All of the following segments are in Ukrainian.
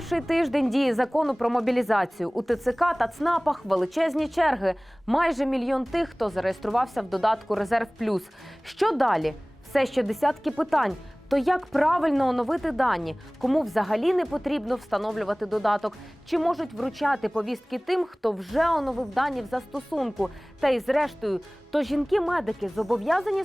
перший тиждень дії закону про мобілізацію у ТЦК та ЦНАПах величезні черги. Майже мільйон тих, хто зареєструвався в додатку Резерв Плюс. Що далі? Все ще десятки питань. То як правильно оновити дані? Кому взагалі не потрібно встановлювати додаток? Чи можуть вручати повістки тим, хто вже оновив дані в застосунку? Та й зрештою, то жінки-медики зобов'язані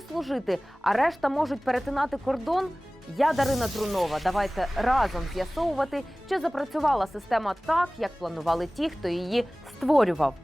служити, а решта можуть перетинати кордон? Я Дарина Трунова. Давайте разом з'ясовувати, чи запрацювала система так, як планували ті, хто її створював.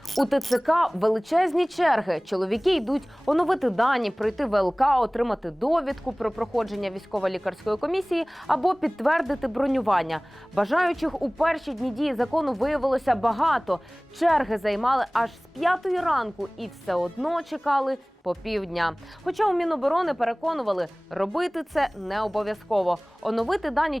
У ТЦК величезні черги. Чоловіки йдуть оновити дані, пройти ВЛК, отримати довідку про проходження військово-лікарської комісії або підтвердити бронювання. Бажаючих у перші дні дії закону виявилося багато. Черги займали аж з п'ятої ранку і все одно чекали по півдня. Хоча у Міноборони переконували, робити це не обов'язково. Оновити дані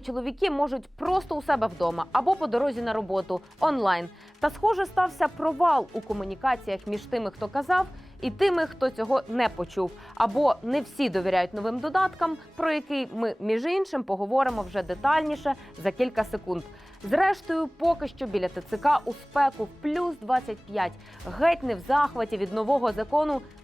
чоловіки можуть просто у себе вдома або по дорозі на роботу онлайн. Та схоже стався провал у комунікаціях між тими, хто казав, і тими, хто цього не почув. Або не всі довіряють новим додаткам, про який ми між іншим поговоримо вже детальніше за кілька секунд. Зрештою, поки що біля ТЦК у спеку в плюс 25. Геть не в захваті від нового закону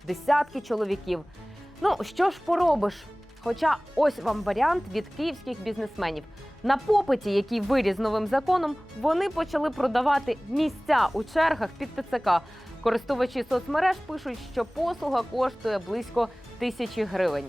десятки чоловіків. Ну що ж поробиш? Хоча ось вам варіант від київських бізнесменів. На попиті, який виріс новим законом, вони почали продавати місця у чергах під ТЦК. Користувачі соцмереж пишуть, що послуга коштує близько тисячі гривень.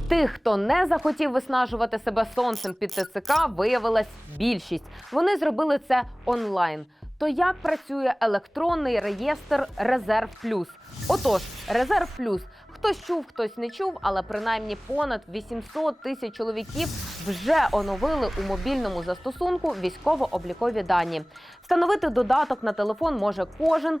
Тих, хто не захотів виснажувати себе сонцем під ТЦК, виявилась більшість. Вони зробили це онлайн. То як працює електронний реєстр Резерв Плюс? Отож, Резерв Плюс. Хтось чув, хтось не чув, але принаймні понад 800 тисяч чоловіків вже оновили у мобільному застосунку військово-облікові дані. Встановити додаток на телефон може кожен,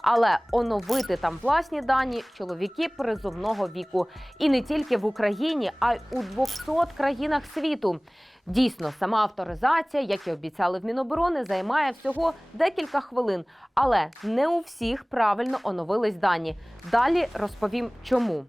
але оновити там власні дані чоловіки призовного віку. І не тільки в Україні, а й у 200 країнах світу. Дійсно, сама авторизація, як і обіцяли в Міноборони, займає всього декілька хвилин, але не у всіх правильно оновились дані. Далі розповім, чому.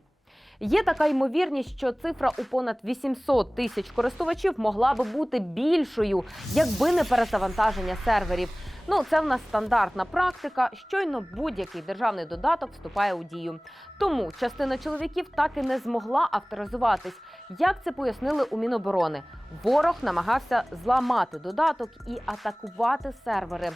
Є така ймовірність, що цифра у понад 800 тисяч користувачів могла би бути більшою, якби не перезавантаження серверів. Ну, це в нас стандартна практика. Щойно будь-який державний додаток вступає у дію. Тому частина чоловіків так і не змогла авторизуватись. Як це пояснили у Міноборони? Ворог намагався зламати додаток і атакувати сервери.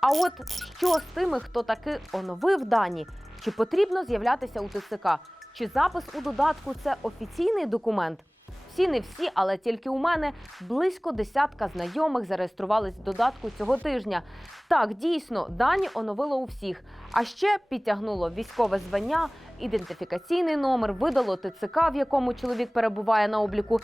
А от що з тими, хто таки оновив дані? Чи потрібно з'являтися у ТЦК? Чи запис у додатку це офіційний документ? Всі не всі, але тільки у мене близько десятка знайомих зареєструвались в додатку цього тижня. Так, дійсно, дані оновило у всіх. А ще підтягнуло військове звання, ідентифікаційний номер, видало ТЦК, в якому чоловік перебуває на обліку,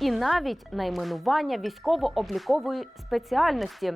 і навіть найменування військово-облікової спеціальності.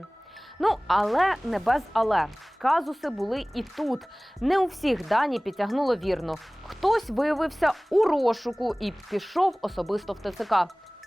Ну, але не без але. Казуси були і тут. Не у всіх дані підтягнуло вірно. Хтось виявився у розшуку і пішов особисто в ТЦК.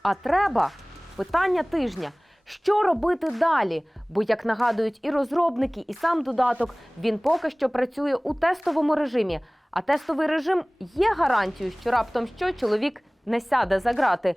А треба питання тижня. Що робити далі? Бо, як нагадують і розробники, і сам додаток, він поки що працює у тестовому режимі. А тестовий режим є гарантією, що раптом що чоловік не сяде за грати.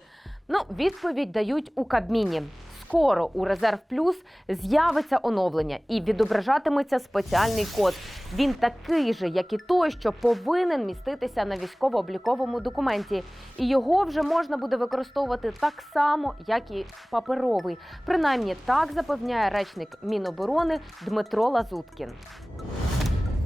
Ну, відповідь дають у Кабміні. Скоро у Резерв Плюс з'явиться оновлення і відображатиметься спеціальний код. Він такий же, як і той, що повинен міститися на військово-обліковому документі. І його вже можна буде використовувати так само, як і паперовий. Принаймні так запевняє речник Міноборони Дмитро Лазуткін.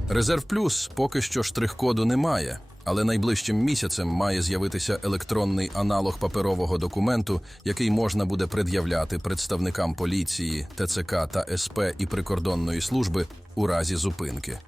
Резерв Плюс поки що штрих-коду немає, але найближчим місяцем має з'явитися електронний аналог паперового документу, який можна буде пред'являти представникам поліції, ТЦК та СП і прикордонної служби у разі зупинки.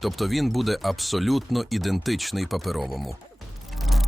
Тобто він буде абсолютно ідентичний паперовому.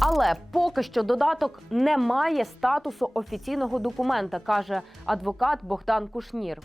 Але поки що додаток не має статусу офіційного документа, каже адвокат Богдан Кушнір.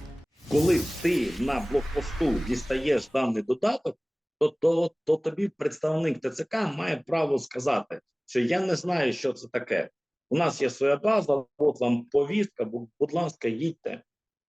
коли ти на блокпосту дістаєш даний додаток, то, то, то тобі представник ТЦК має право сказати, що я не знаю, що це таке. У нас є своя база, от вам повістка, будь ласка, їдьте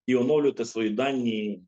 і оновлюйте свої дані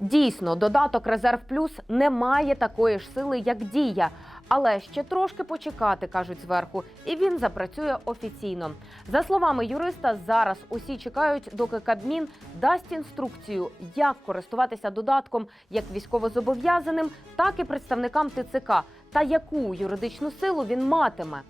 Дійсно, додаток Резерв Плюс не має такої ж сили, як дія. Але ще трошки почекати, кажуть зверху, і він запрацює офіційно. За словами юриста, зараз усі чекають, доки Кабмін дасть інструкцію, як користуватися додатком як військовозобов'язаним, так і представникам ТЦК, та яку юридичну силу він матиме.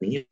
Міністрів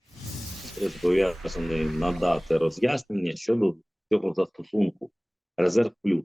зобов'язаний надати роз'яснення щодо цього застосунку резерв плюс.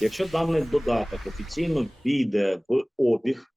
Якщо даний додаток офіційно війде в обіг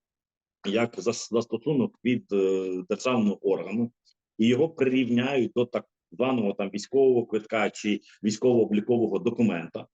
як зас- застосунок від е, державного органу, і його прирівняють до так званого там військового квитка чи військово-облікового документа,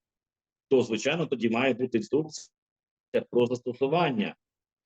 то звичайно тоді має бути інструкція про застосування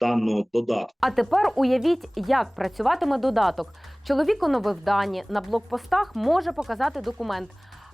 даного додатку. А тепер уявіть, як працюватиме додаток. Чоловік оновив дані на блокпостах, може показати документ.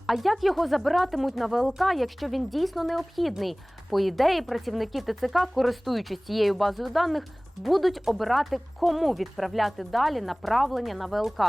А як його забиратимуть на ВЛК, якщо він дійсно необхідний? По ідеї, працівники ТЦК, користуючись цією базою даних, будуть обирати, кому відправляти далі направлення на ВЛК.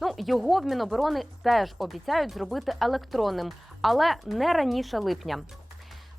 Ну його в Міноборони теж обіцяють зробити електронним, але не раніше липня.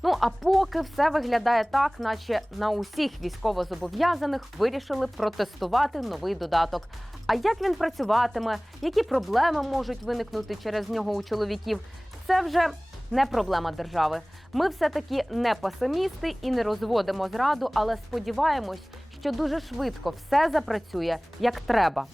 Ну а поки все виглядає так, наче на усіх військовозобов'язаних вирішили протестувати новий додаток. А як він працюватиме, які проблеми можуть виникнути через нього у чоловіків? Це вже не проблема держави. Ми все-таки не песимісти і не розводимо зраду, але сподіваємось, що дуже швидко все запрацює як треба.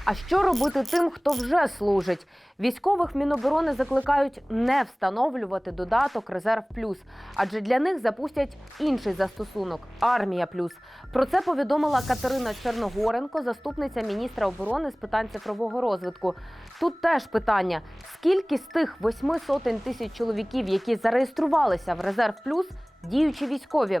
А що робити тим, хто вже служить? Військових Міноборони закликають не встановлювати додаток Резерв Плюс, адже для них запустять інший застосунок Армія Плюс. Про це повідомила Катерина Черногоренко, заступниця міністра оборони з питань цифрового розвитку. Тут теж питання: скільки з тих восьми сотень тисяч чоловіків, які зареєструвалися в Резерв Плюс, діючі військові?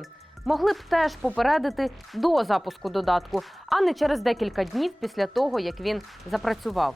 Могли б теж попередити до запуску додатку, а не через декілька днів після того, як він запрацював.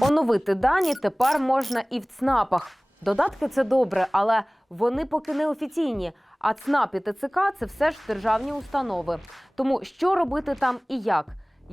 Оновити дані тепер можна і в ЦНАПах. Додатки це добре, але вони поки не офіційні. А ЦНАП і ТЦК це все ж державні установи. Тому що робити там і як?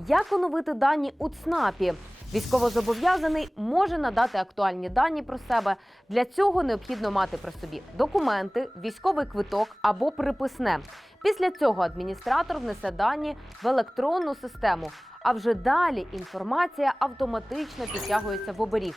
Як оновити дані у ЦНАПі? Військовозобов'язаний може надати актуальні дані про себе. Для цього необхідно мати при собі документи, військовий квиток або приписне. Після цього адміністратор внесе дані в електронну систему. А вже далі інформація автоматично підтягується в оберіг.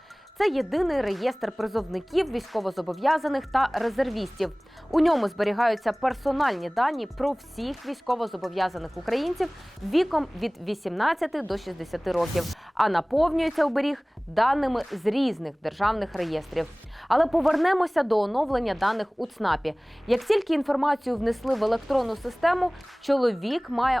Це єдиний реєстр призовників, військовозобов'язаних та резервістів. У ньому зберігаються персональні дані про всіх військовозобов'язаних українців віком від 18 до 60 років, а наповнюється оберіг даними з різних державних реєстрів. Але повернемося до оновлення даних у ЦНАПі. Як тільки інформацію внесли в електронну систему, чоловік має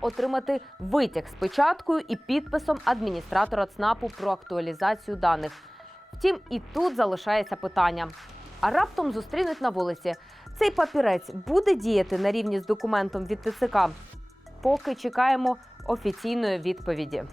отримати витяг з печаткою і підписом адміністратора ЦНАПу про актуалізацію даних. Втім, і тут залишається питання: а раптом зустрінуть на вулиці. Цей папірець буде діяти на рівні з документом від ТЦК? Поки чекаємо офіційної відповіді.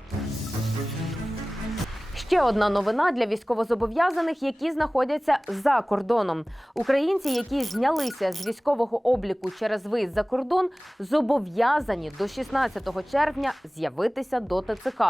Ще одна новина для військовозобов'язаних, які знаходяться за кордоном. Українці, які знялися з військового обліку через виїзд за кордон, зобов'язані до 16 червня з'явитися до ТЦК.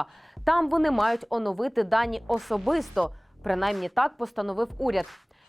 Там вони мають оновити дані особисто. Принаймні так постановив уряд.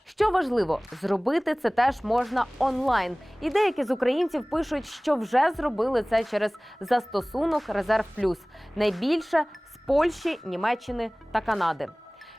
Що важливо, зробити це теж можна онлайн. І деякі з українців пишуть, що вже зробили це через застосунок Резерв Плюс. Найбільше з Польщі, Німеччини та Канади.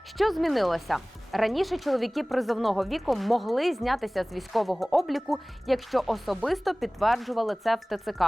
Що змінилося? Раніше чоловіки призовного віку могли знятися з військового обліку, якщо особисто підтверджували це в ТЦК.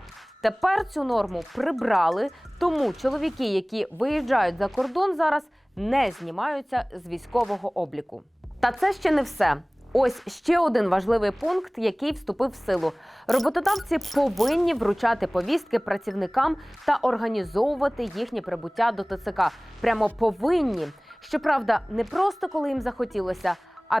Тепер цю норму прибрали, тому чоловіки, які виїжджають за кордон, зараз не знімаються з військового обліку. Та це ще не все. Ось ще один важливий пункт, який вступив в силу. Роботодавці повинні вручати повістки працівникам та організовувати їхнє прибуття до ТЦК. Прямо повинні. Щоправда, не просто коли їм захотілося, а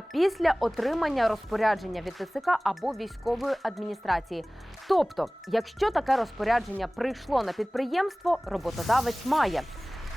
після отримання розпорядження від ТЦК або військової адміністрації. Тобто, якщо таке розпорядження прийшло на підприємство, роботодавець має.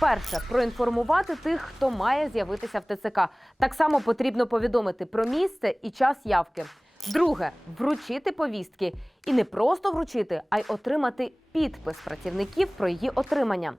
Перше проінформувати тих, хто має з'явитися в ТЦК. Так само потрібно повідомити про місце і час явки. Друге вручити повістки. І не просто вручити, а й отримати підпис працівників про її отримання.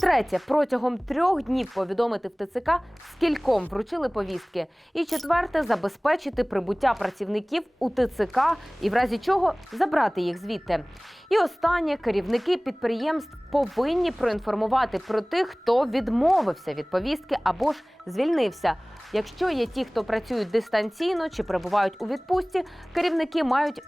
Третє протягом трьох днів повідомити в ТЦК, скільком вручили повістки. І четверте забезпечити прибуття працівників у ТЦК і в разі чого забрати їх звідти. І останнє керівники підприємств повинні проінформувати про тих, хто відмовився від повістки або ж звільнився. Якщо є ті, хто працюють дистанційно чи перебувають у відпустці, керівники мають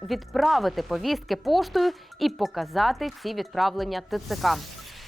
відправити повістки поштою і показати ці відправлення ТЦК.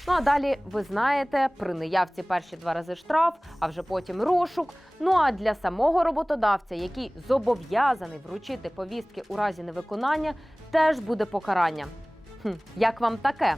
Ну а далі ви знаєте, при неявці перші два рази штраф, а вже потім розшук. Ну а для самого роботодавця, який зобов'язаний вручити повістки у разі невиконання, теж буде покарання. Хм, як вам таке?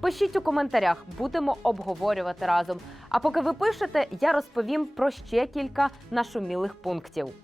Пишіть у коментарях, будемо обговорювати разом. А поки ви пишете, я розповім про ще кілька нашумілих пунктів.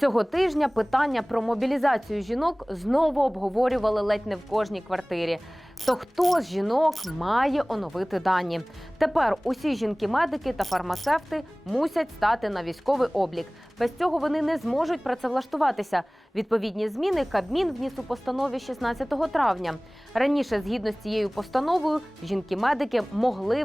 Цього тижня питання про мобілізацію жінок знову обговорювали ледь не в кожній квартирі. То хто з жінок має оновити дані? Тепер усі жінки-медики та фармацевти мусять стати на військовий облік. Без цього вони не зможуть працевлаштуватися. Відповідні зміни Кабмін вніс у постанові 16 травня. Раніше, згідно з цією постановою, жінки-медики могли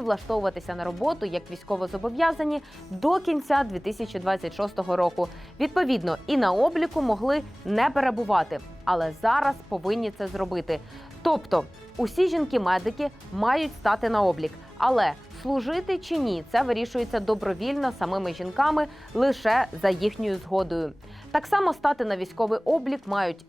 влаштовуватися на роботу як військовозобов'язані до кінця 2026 року. Відповідно, і на обліку могли не перебувати, але зараз повинні це зробити. Тобто, усі жінки-медики мають стати на облік, але служити чи ні, це вирішується добровільно самими жінками лише за їхньою згодою. Так само стати на військовий облік мають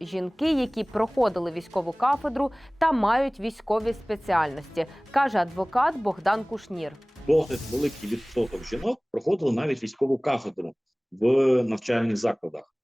жінки, які проходили військову кафедру та мають військові спеціальності, каже адвокат Богдан Кушнір. Досить великий відсоток жінок проходили навіть військову кафедру в навчальних закладах.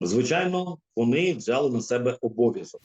Звичайно, вони взяли на себе обов'язок.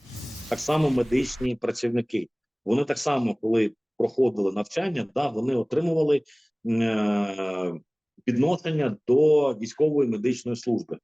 Так само медичні працівники. Вони так само, коли проходили навчання, да, вони отримували е- підношення до військової медичної служби.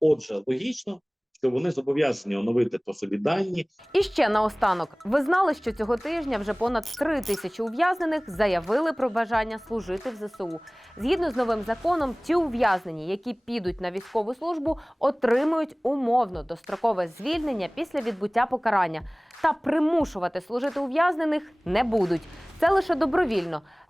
Отже, логічно, що вони зобов'язані оновити по собі дані І ще наостанок, ви знали, що цього тижня вже понад три тисячі ув'язнених заявили про бажання служити в ЗСУ. Згідно з новим законом, ті ув'язнені, які підуть на військову службу, отримують умовно дострокове звільнення після відбуття покарання. Та примушувати служити ув'язнених не будуть. Це лише добровільно.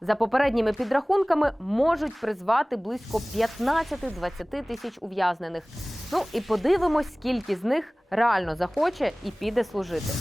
За попередніми підрахунками можуть призвати близько 15-20 тисяч ув'язнених. Ну і подивимось, скільки з них реально захоче і піде служити.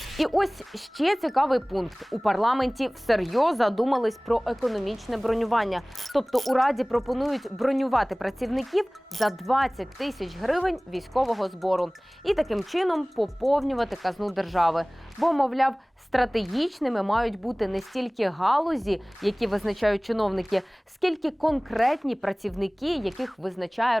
І ось ще цікавий пункт. У парламенті всерйоз задумались про економічне бронювання. Тобто у раді пропонують бронювати працівників за 20 тисяч гривень військового збору і таким чином поповнювати казну держави. Бо, мовляв, стратегічними мають бути не стільки галузі, які визначають чиновники, скільки конкретні працівники, яких визначає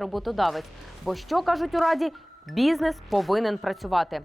роботодавець. Бо що кажуть у раді, бізнес повинен працювати.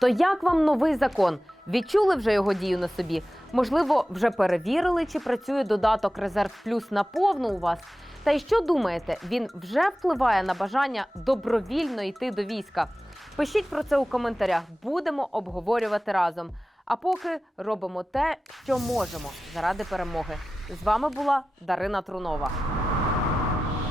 То як вам новий закон? Відчули вже його дію на собі? Можливо, вже перевірили, чи працює додаток Резерв Плюс наповну у вас? Та й що думаєте, він вже впливає на бажання добровільно йти до війська? Пишіть про це у коментарях, будемо обговорювати разом. А поки робимо те, що можемо заради перемоги. З вами була Дарина Трунова.